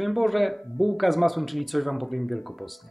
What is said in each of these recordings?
Szczęść Boże, bułka z masłem, czyli coś wam powiem wielkopostnie.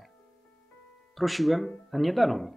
Prosiłem, a nie dano mi.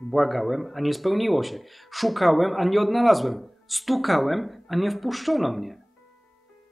Błagałem, a nie spełniło się. Szukałem, a nie odnalazłem. Stukałem, a nie wpuszczono mnie.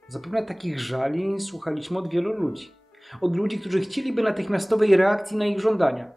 Zapewne takich żali słuchaliśmy od wielu ludzi. Od ludzi, którzy chcieliby natychmiastowej reakcji na ich żądania.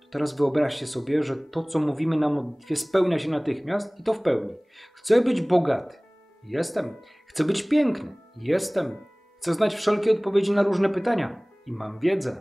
To teraz wyobraźcie sobie, że to, co mówimy na modlitwie, spełnia się natychmiast i to w pełni. Chcę być bogaty. Jestem. Chcę być piękny. Jestem. Chcę znać wszelkie odpowiedzi na różne pytania i mam wiedzę.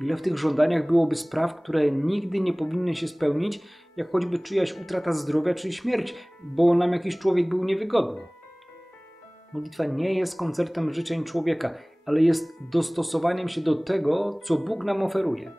Ile w tych żądaniach byłoby spraw, które nigdy nie powinny się spełnić, jak choćby czyjaś utrata zdrowia czy śmierć, bo nam jakiś człowiek był niewygodny. Modlitwa nie jest koncertem życzeń człowieka, ale jest dostosowaniem się do tego, co Bóg nam oferuje.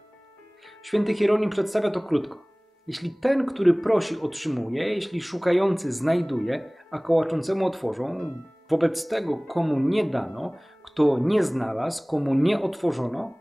Święty Hieronim przedstawia to krótko. Jeśli ten, który prosi, otrzymuje, jeśli szukający znajduje, a kołaczącemu otworzą, wobec tego, komu nie dano, kto nie znalazł, komu nie otworzono,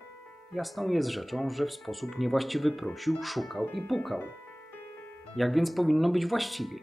jasną jest rzeczą, że w sposób niewłaściwy prosił, szukał i pukał. Jak więc powinno być właściwie?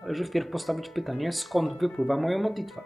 Należy wpierw postawić pytanie, skąd wypływa moja modlitwa.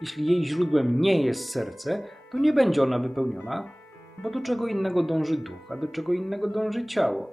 Jeśli jej źródłem nie jest serce, to nie będzie ona wypełniona, bo do czego innego dąży duch, a do czego innego dąży ciało.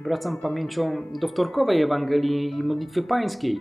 Wracam pamięcią do wtorkowej Ewangelii i modlitwy pańskiej.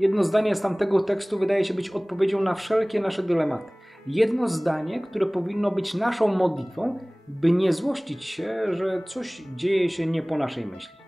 Jedno zdanie z tamtego tekstu wydaje się być odpowiedzią na wszelkie nasze dylematy. Jedno zdanie, które powinno być naszą modlitwą, by nie złościć się, że coś dzieje się nie po naszej myśli.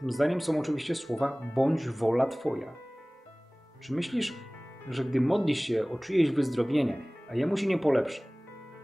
Tym zdaniem są oczywiście słowa bądź wola Twoja. Czy myślisz, że gdy modlisz się o czyjeś wyzdrowienie, a jemu się nie polepszy,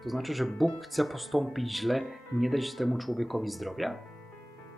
to znaczy, że Bóg chce postąpić źle i nie dać temu człowiekowi zdrowia?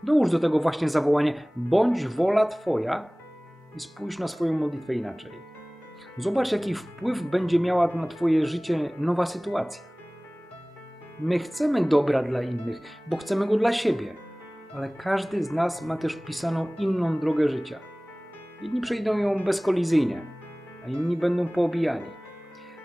Dołóż do tego właśnie zawołanie bądź wola Twoja i spójrz na swoją modlitwę inaczej. Zobacz, jaki wpływ będzie miała na Twoje życie nowa sytuacja. My chcemy dobra dla innych, bo chcemy go dla siebie, ale każdy z nas ma też pisaną inną drogę życia. Jedni przejdą ją bezkolizyjnie, a inni będą poobijani.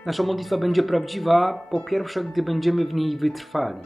Nasza modlitwa będzie prawdziwa, po pierwsze, gdy będziemy w niej wytrwali.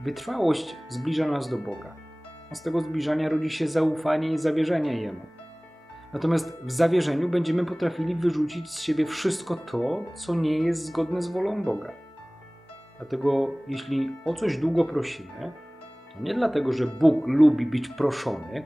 Wytrwałość zbliża nas do Boga, a z tego zbliżania rodzi się zaufanie i zawierzenie Jemu. Natomiast w zawierzeniu będziemy potrafili wyrzucić z siebie wszystko to, co nie jest zgodne z wolą Boga. Dlatego, jeśli o coś długo prosimy, to nie dlatego, że Bóg lubi być proszony,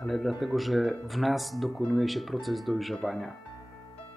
ale dlatego, że w nas dokonuje się proces dojrzewania.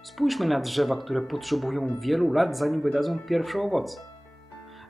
Spójrzmy na drzewa, które potrzebują wielu lat, zanim wydadzą pierwsze owoce.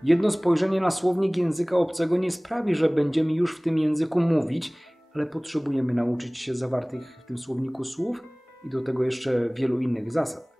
Jedno spojrzenie na słownik języka obcego nie sprawi, że będziemy już w tym języku mówić, ale potrzebujemy nauczyć się zawartych w tym słowniku słów i do tego jeszcze wielu innych zasad.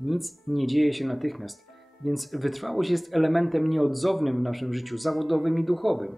Nic nie dzieje się natychmiast, więc wytrwałość jest elementem nieodzownym w naszym życiu zawodowym i duchowym.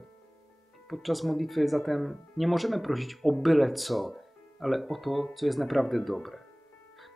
Podczas modlitwy zatem nie możemy prosić o byle co, ale o to, co jest naprawdę dobre.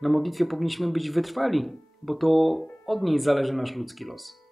Na modlitwie powinniśmy być wytrwali, bo to od niej zależy nasz ludzki los.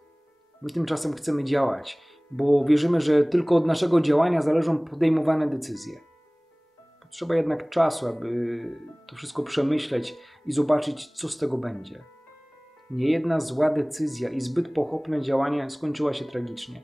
My tymczasem chcemy działać, bo wierzymy, że tylko od naszego działania zależą podejmowane decyzje. Potrzeba jednak czasu, aby to wszystko przemyśleć i zobaczyć, co z tego będzie. Niejedna zła decyzja i zbyt pochopne działanie skończyła się tragicznie.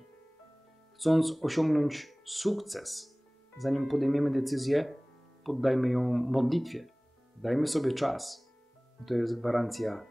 Chcąc osiągnąć sukces, zanim podejmiemy decyzję, poddajmy ją modlitwie. Dajmy sobie czas. To jest gwarancja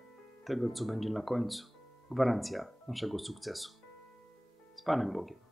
tego, co będzie na końcu. Gwarancja naszego sukcesu. Z Panem Bogiem.